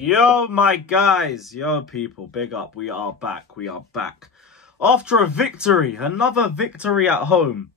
Yo, my guys, yo, people, big up. We are back. We are back. After a victory, another victory at home,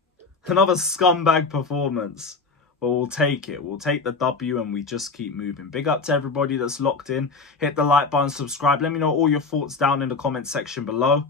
another scumbag performance. But we'll take it. We'll take the W and we just keep moving. Big up to everybody that's locked in. Hit the like button, subscribe. Let me know all your thoughts down in the comment section below.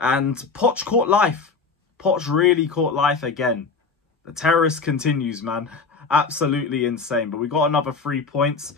And Poch caught life. Poch really caught life again. The terrorist continues, man. Absolutely insane. But we got another three points.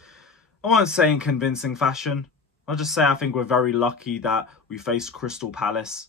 I won't say in convincing fashion. I'll just say I think we're very lucky that we faced Crystal Palace.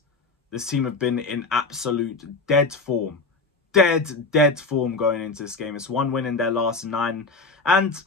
This team have been in absolute dead form. Dead, dead form going into this game. It's one win in their last nine. And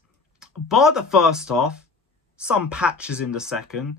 bar the first half, some patches in the second,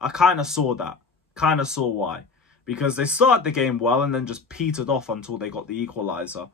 I kind of saw that. Kind of saw why. Because they started the game well and then just petered off until they got the equaliser.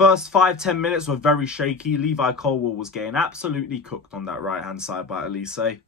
First five, ten minutes were very shaky. Levi Colwill was getting absolutely cooked on that right-hand side by Olise.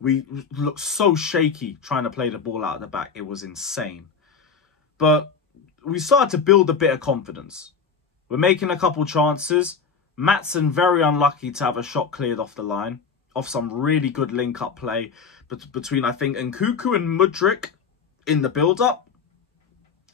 We looked so shaky trying to play the ball out of the back. It was insane. But we started to build a bit of confidence. We're making a couple chances. Maatsen very unlucky to have a shot cleared off the line. Off some really good link-up play between, I think, Nkunku and Mudryk in the build-up.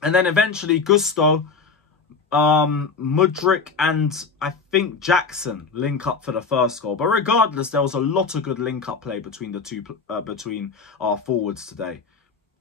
And then eventually Gusto um, Mudryk and I think Jackson link up for the first goal. But regardless, there was a lot of good link up play between the two uh, between our forwards today.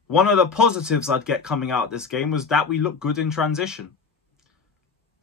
One of the positives I'd get coming out this game was that we looked good in transition.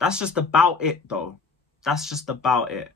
That's just about it, though. That's just about it.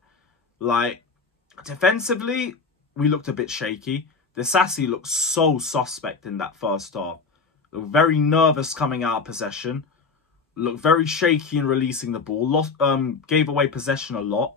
Like defensively, we looked a bit shaky. Disasi looked so suspect in that first half. Very nervous coming out of possession looked very shaky in releasing the ball. Lost, um, gave away possession a lot.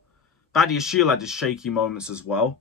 Badiashile had his shaky moments as well.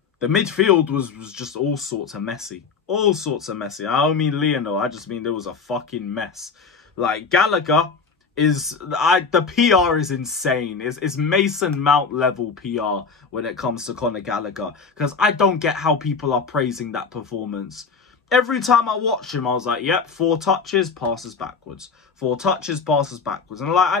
The midfield was, was just all sorts of messy. All sorts of messy. I don't mean Lionel. I just mean there was a fucking mess. Like, Gallagher is... I The PR is insane. It's, it's Mason Mount level PR when it comes to Conor Gallagher. Because I don't get how people are praising that performance every time I watched him, I was like, yep, four touches, passes backwards. Four touches, passes backwards. And like, I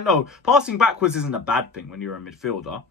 know passing backwards isn't a bad thing when you're a midfielder.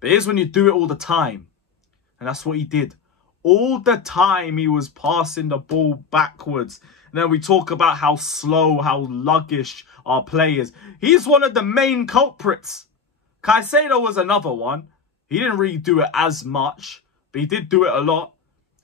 But it is when you do it all the time. And that's what he did. All the time he was passing the ball backwards. And then we talk about how slow, how luggish our play is. He's one of the main culprits. Caicedo was another one. He didn't really do it as much, but he did do it a lot.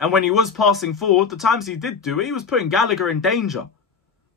And when he was passing forward, the times he did do it, he was putting Gallagher in danger.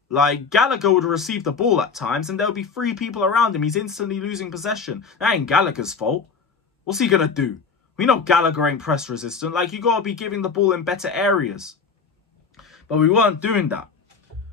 Like, Gallagher would receive the ball at times, and there would be three people around him. He's instantly losing possession. That ain't Gallagher's fault. What's he going to do? We know Gallagher ain't press resistant. Like, you got to be giving the ball in better areas. But we weren't doing that.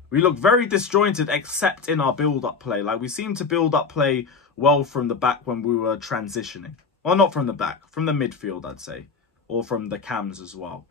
We looked very disjointed, except in our build-up play. Like, we seemed to build up play well from the back when we were transitioning. Well, not from the back. From the midfield, I'd say. Or from the cams as well.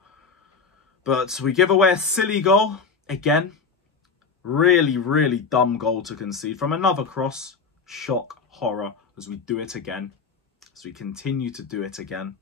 But we give away a silly goal again. Really, really dumb goal to concede from another cross. Shock, horror, as we do it again. As we continue to do it again.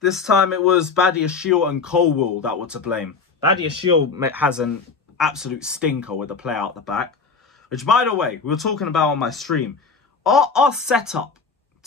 This time it was Badiashile and Colwill that were to blame. Badiashile has an absolute stinker with the play out the back. Which, by the way, we were talking about on my stream. Our, our setup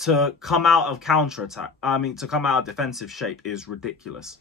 to come out of counter-attack, I mean, to come out of defensive shape is ridiculous.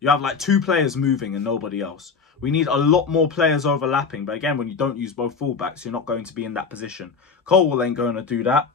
You have like two players moving and nobody else. We need a lot more players overlapping. But again, when you don't use both fullbacks, you're not going to be in that position. Colwill ain't going to do that.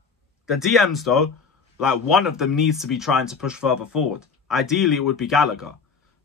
The DMs, though, like one of them needs to be trying to push further forward. Ideally, it would be Gallagher.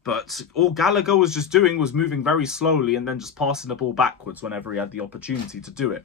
But all Gallagher was just doing was moving very slowly and then just passing the ball backwards whenever he had the opportunity to do it.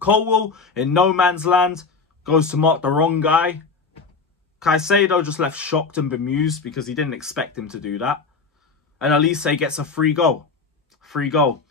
Colwill, in no man's land, goes to mark the wrong guy. Caicedo just left shocked and bemused because he didn't expect him to do that. And Olise gets a free goal. Free goal.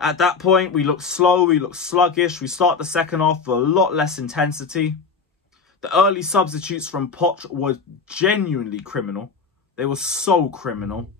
At that point, we look slow, we look sluggish. We start the second half with a lot less intensity. The early substitutes from Poch were genuinely criminal. They were so criminal.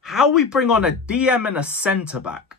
How we bring on a DM and a centre-back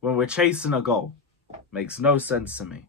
when we're chasing a goal makes no sense to me.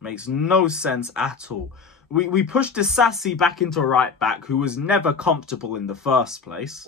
Makes no sense at all we, we pushed Disasi back into right back who was never comfortable in the first place.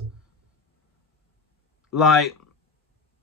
Like,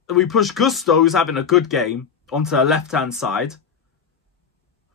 we pushed Gusto, who's having a good game, onto the left-hand side.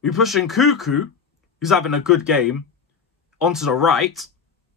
We push Nkunku, who's having a good game. onto the right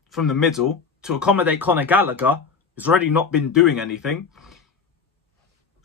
from the middle to accommodate Conor Gallagher, who's already not been doing anything.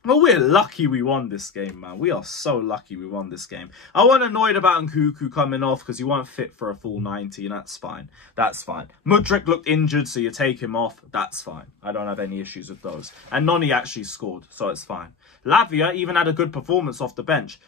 Well, we're lucky we won this game, man. We are so lucky we won this game. I wasn't annoyed about Nkunku coming off because he wasn't fit for a full 90, and that's fine. That's fine. Mudryk looked injured, so you take him off. That's fine. I don't have any issues with those. And Noni actually scored, so it's fine. Lavia even had a good performance off the bench.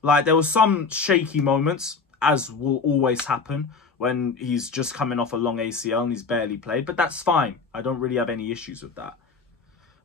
Like, there was some shaky moments, as will always happen when he's just coming off a long ACL and he's barely played, but that's fine. I don't really have any issues with that.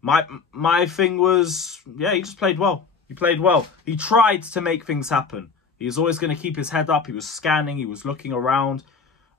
My my thing was, yeah, he just played well. He played well. He tried to make things happen. He was always going to keep his head up. He was scanning. He was looking around.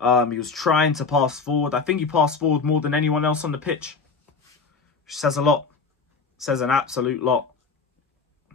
Um, he was trying to pass forward. I think he passed forward more than anyone else on the pitch. Which says a lot. Says an absolute lot.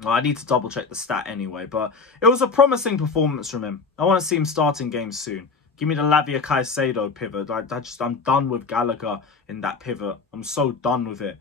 Well, I need to double check the stat anyway, but it was a promising performance from him. I want to see him starting games soon. Give me the Lavia Caicedo pivot. I, I just I'm done with Gallagher in that pivot. I'm so done with it.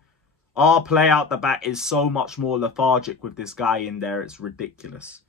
Our play out the back is so much more lethargic with this guy in there. It's ridiculous.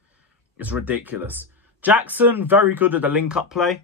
It's ridiculous. Jackson, very good at the link-up play.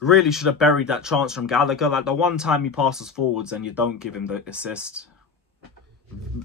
Really should have buried that chance from Gallagher. Like the one time he passes forwards and you don't give him the assist.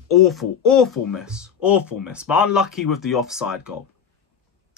Awful, awful miss. Awful miss. But unlucky with the offside goal.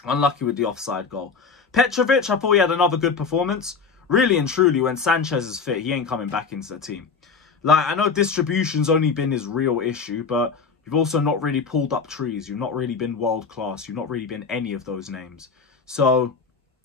Unlucky with the offside goal. Petrovic, I thought he had another good performance. Really and truly, when Sanchez is fit, he ain't coming back into the team. Like, I know distribution's only been his real issue, but you've also not really pulled up trees. You've not really been world class. You've not really been any of those names. So,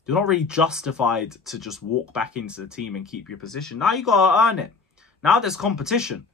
you're not really justified to just walk back into the team and keep your position. Now you got to earn it. Now there's competition.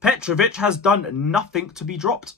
Petrovic has done nothing to be dropped.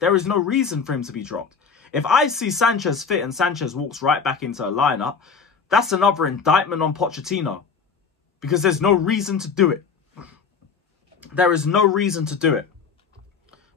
There is no reason for him to be dropped. If I see Sanchez fit and Sanchez walks right back into a lineup, that's another indictment on Pochettino. Because there's no reason to do it. There is no reason to do it.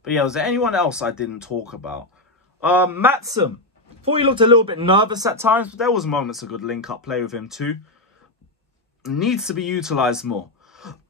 But yeah, was there anyone else I didn't talk about? Um, Maatsen. Thought he looked a little bit nervous at times, but there was moments of good link-up play with him too. Needs to be utilised more.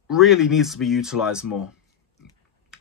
Really needs to be utilised more.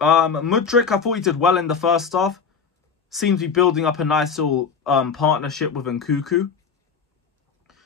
Um, Mudryk, I thought he did well in the first half. Seems to be building up a nice little um, partnership with Nkunku.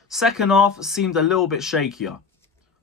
Second half seemed a little bit shakier.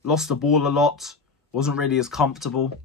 Lost the ball a lot. Wasn't really as comfortable.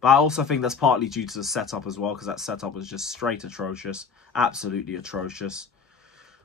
But I also think that's partly due to the setup as well, because that setup was just straight atrocious. Absolutely atrocious.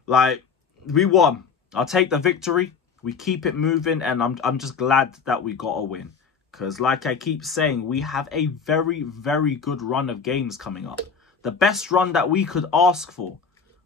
Like, we won. I'll take the victory. We keep it moving, and I'm, I'm just glad that we got a win. Because, like I keep saying, we have a very, very good run of games coming up. The best run that we could ask for.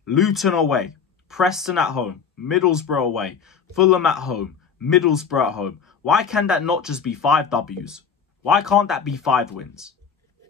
Luton away, Preston at home, Middlesbrough away, Fulham at home, Middlesbrough at home. Why can that not just be five W's? Why can't that be five wins?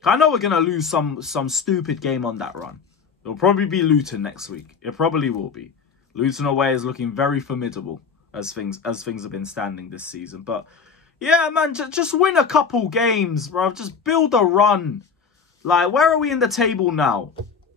I know we're gonna lose some some stupid game on that run. It'll probably be Luton next week. It probably will be. Luton away is looking very formidable as things as things have been standing this season. But yeah, man, just, just win a couple games, bro. Just build a run. Like, where are we in the table now?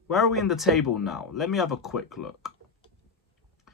Where are we in the table now? Let me have a quick look.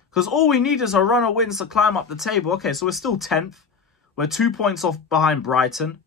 Because all we need is a run of wins to climb up the table. Okay, so we're still 10th. We're two points off behind Brighton.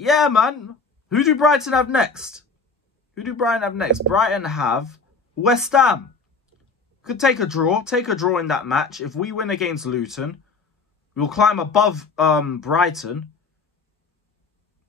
Yeah, man. Who do Brighton have next? Who do Brighton have next? Brighton have West Ham. Could take a draw. Take a draw in that match. If we win against Luton, we'll climb above um, Brighton.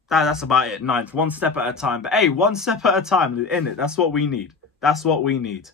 That, that's about it. Ninth. One step at a time. But hey, one step at a time. In it. That's what we need. That's what we need.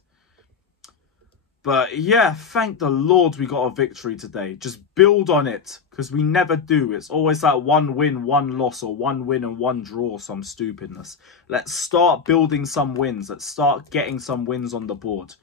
But yeah, thank the Lord we got a victory today. Just build on it because we never do. It's always like one win, one loss, or one win and one draw, some stupidness. Let's start building some wins. Let's start getting some wins on the board.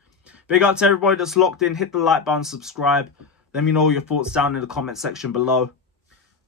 Big up to everybody that's locked in. Hit the like button, subscribe. Let me know your thoughts down in the comment section below.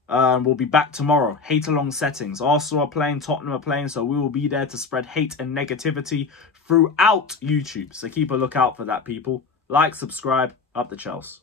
Um, we'll be back tomorrow. Hate along settings. Arsenal are playing, Tottenham are playing, so we will be there to spread hate and negativity throughout YouTube. So keep a lookout for that, people. Like, subscribe, up the Chelsea.